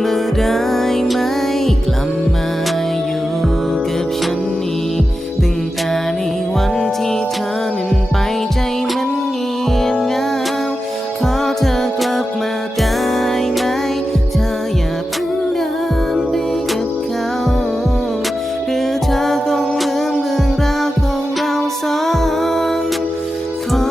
เมื่อได้ไหม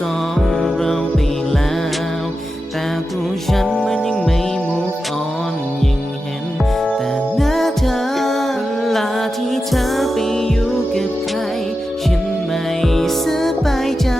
สองเราไปแล้ว แต่ตัวฉันมันยังไม่ move on ยังเห็น แต่หน้าเธอเวลาที่เธอไปอยู่กับใคร ฉันไม่สบายใจ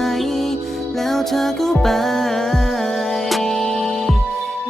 แล้วเธอก็ไป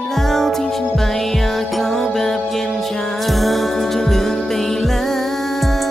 แล้วที่ฉันไปอยาเขาแบบเย็นชาเธอคงจะลืมไปแล้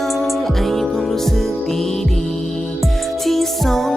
ว ไอ้ความรู้สึกดีๆ ที่สอง